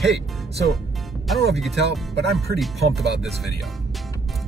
hey, so I don't know if you can tell, but I'm pretty pumped about this video.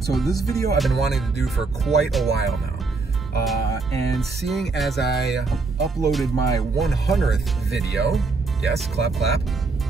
So this video I've been wanting to do for quite a while now. Uh, and seeing as I uploaded my 100th video, yes, clap, clap,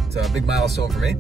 it's a big milestone for me.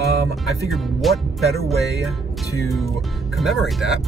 Um, I figured what better way to commemorate that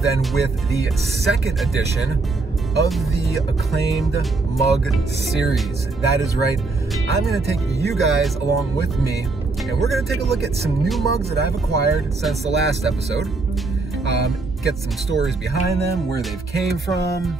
than with the second edition of the acclaimed mug series. That is right, I'm gonna take you guys along with me and we're gonna take a look at some new mugs that I've acquired since the last episode. Um, get some stories behind them, where they've came from,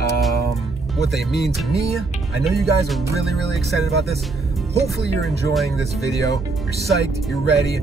um, what they mean to me. I know you guys are really, really excited about this. Hopefully you're enjoying this video. You're psyched, you're ready.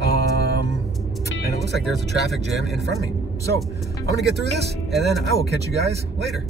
Um, and it looks like there's a traffic jam in front of me. So I'm gonna get through this and then I will catch you guys later.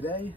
Today,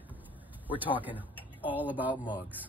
we're talking all about mugs.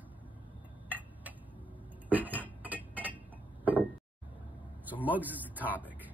So mugs is the topic.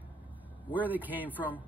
Where they came from,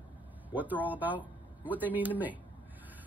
what they're all about, what they mean to me.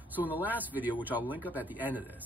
So in the last video, which I'll link up at the end of this,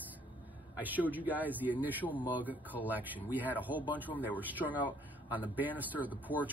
I showed you guys the initial mug collection. We had a whole bunch of them. They were strung out on the banister of the porch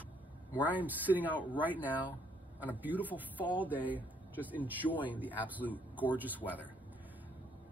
where I am sitting out right now on a beautiful fall day, just enjoying the absolute gorgeous weather.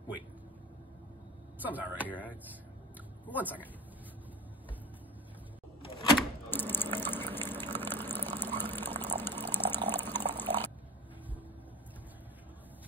Wait, something's not right here. It's, one second.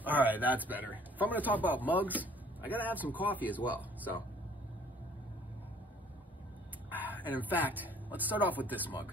All right, that's better. If I'm gonna talk about mugs, I gotta have some coffee as well, so. And in fact, let's start off with this mug.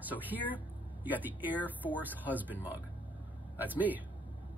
So here, you got the Air Force husband mug. That's me.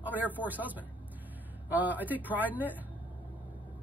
I'm an Air Force husband. Uh, I take pride in it.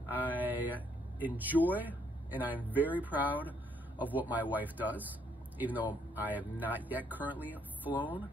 I enjoy and I'm very proud of what my wife does, even though I have not yet currently flown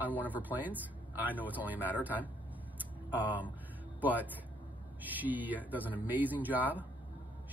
on one of her planes. I know it's only a matter of time. Um, but she does an amazing job.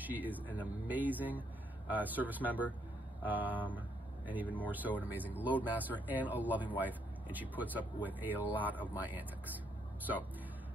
She is an amazing uh, service member, um, and even more so, an amazing loadmaster and a loving wife. And she puts up with a lot of my antics. So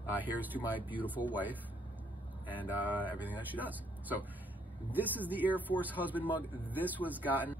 uh, here's to my beautiful wife and uh, everything that she does. So this is the Air Force husband mug. This was gotten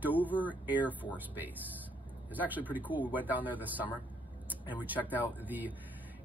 Dover Air Force Base. It's actually pretty cool. We went down there this summer and we checked out the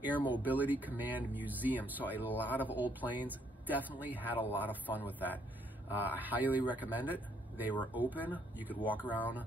Air Mobility Command Museum. Saw a lot of old planes. Definitely had a lot of fun with that. Uh, I highly recommend it. They were open. You could walk around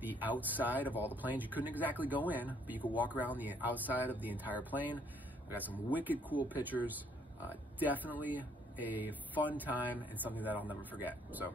the outside of all the planes. You couldn't exactly go in, but you could walk around the outside of the entire plane. I got some wicked cool pictures. Uh, definitely a fun time and something that I'll never forget. So,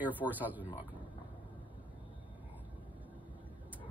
Air Force Husband mug.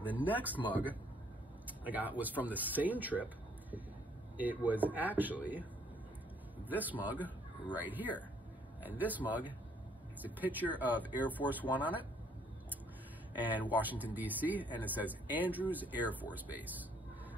The next mug I got was from the same trip. It was actually this mug right here. And this mug has a picture of Air Force One on it and Washington, D.C., and it says Andrews Air Force Base.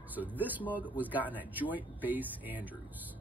So this mug was gotten at Joint Base Andrews.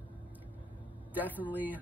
Definitely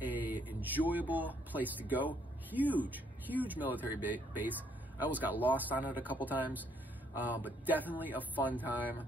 a enjoyable place to go. Huge, huge military ba base. I almost got lost on it a couple times, uh, but definitely a fun time.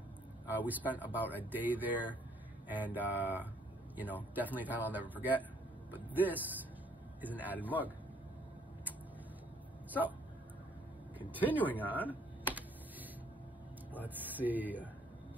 Uh, we spent about a day there and, uh, you know, definitely a time I'll never forget. But this is an added mug. So, continuing on, let's see.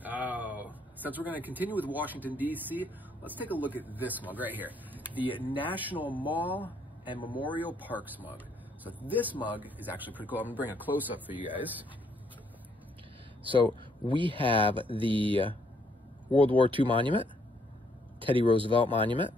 Oh, since we're going to continue with Washington, D.C., let's take a look at this mug right here. The National Mall and Memorial Parks mug. So this mug is actually pretty cool. I'm going to bring a close-up for you guys. So we have the World War II monument, Teddy Roosevelt monument,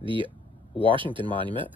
the Washington monument.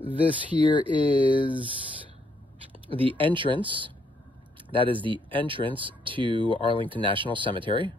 This here is the entrance that is the entrance to Arlington National Cemetery.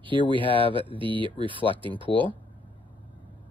Here we have the reflecting pool.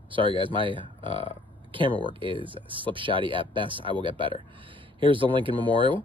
Sorry guys, my uh, camera work is slipshotty at best. I will get better. Here's the Lincoln Memorial,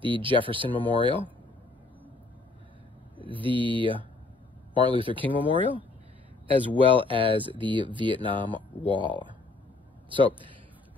the Jefferson Memorial, the Martin Luther King Memorial, as well as the Vietnam Wall. So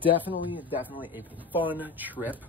definitely, definitely a fun trip.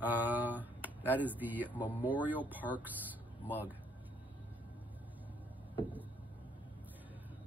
Uh, that is the Memorial Parks mug.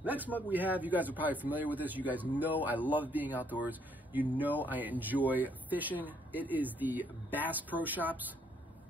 Next mug we have, you guys are probably familiar with this. You guys know I love being outdoors. You know I enjoy fishing. It is the Bass Pro Shops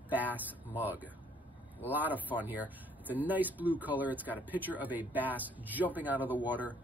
Bass Mug. A lot of fun here. It's a nice blue color. It's got a picture of a bass jumping out of the water.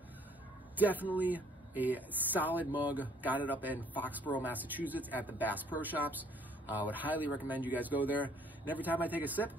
Definitely a solid mug. Got it up in Foxborough, Massachusetts at the Bass Pro Shops. I uh, would highly recommend you guys go there. And every time I take a sip,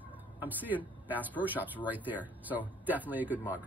I'm seeing Bass Pro Shops right there. So definitely a good mug.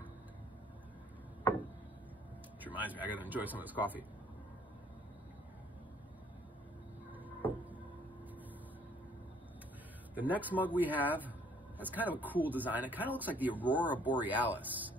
Which reminds me, I gotta enjoy some of this coffee. The next mug we have has kind of a cool design. It kind of looks like the Aurora Borealis,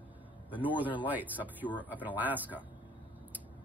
the Northern Lights up were up in Alaska.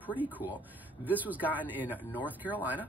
Pretty cool. This was gotten in North Carolina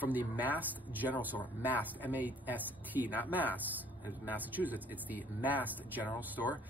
from the Mast General Store. Mast, M-A-S-T, not Mass, Massachusetts. It's the Mast General Store.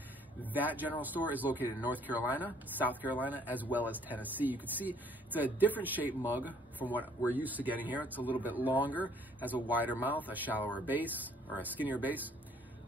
That general store is located in North Carolina, South Carolina, as well as Tennessee. You can see it's a different shaped mug from what we're used to getting here. It's a little bit longer, has a wider mouth, a shallower base, or a skinnier base.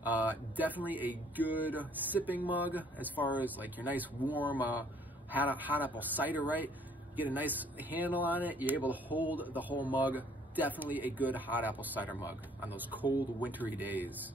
Uh, definitely a good sipping mug as far as like your nice warm uh, hot, hot apple cider, right? Get a nice handle on it. You're able to hold the whole mug. Definitely a good hot apple cider mug on those cold wintry days.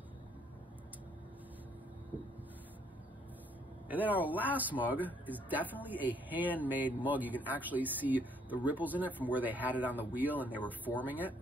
And then our last mug is definitely a handmade mug. You can actually see the ripples in it from where they had it on the wheel and they were forming it.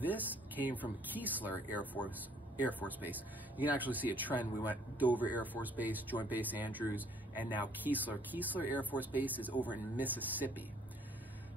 This came from Keesler Air Force Air Force Base. You can actually see a trend. We went Dover Air Force Base, Joint Base Andrews, and now Keesler. Keesler Air Force Base is over in Mississippi.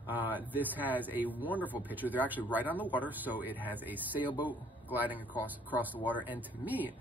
Uh, this has a wonderful picture. They're actually right on the water, so it has a sailboat gliding across across the water. And to me,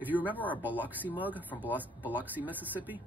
if you remember our Biloxi mug from Biloxi, Mississippi,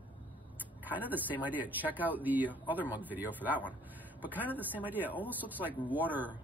kind of the same idea. Check out the other mug video for that one. But kind of the same idea. It almost looks like water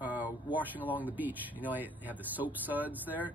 uh, washing along the beach. You know, I have the soap suds there.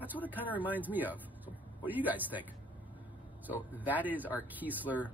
That's what it kind of reminds me of. So what do you guys think? So that is our Keesler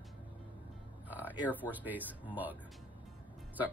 uh, Air Force Base mug. So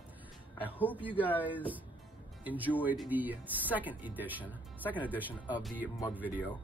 I hope you guys enjoyed the second edition, second edition of the mug video.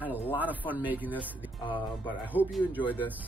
I had a lot of fun making this, uh, but I hope you enjoyed this.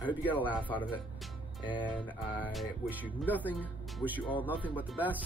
I hope you got a laugh out of it. And I wish you nothing, wish you all nothing but the best.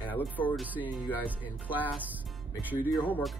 And I look forward to seeing you guys in class. Make sure you do your homework.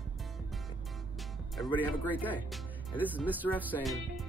Everybody have a great day. And this is Mr. F saying,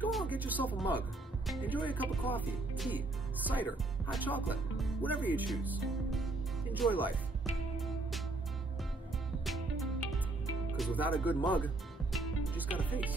go on, get yourself a mug. Enjoy a cup of coffee, tea, cider, hot chocolate, whatever you choose. Enjoy life. Because without a good mug, you just got a face.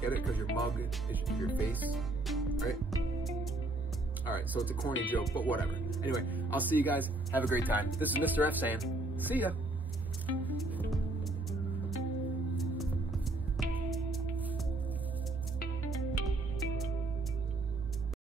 Get it? Because your mug is your face, right? All right, so it's a corny joke, but whatever. Anyway, I'll see you guys. Have a great time. This is Mr. F saying, see ya.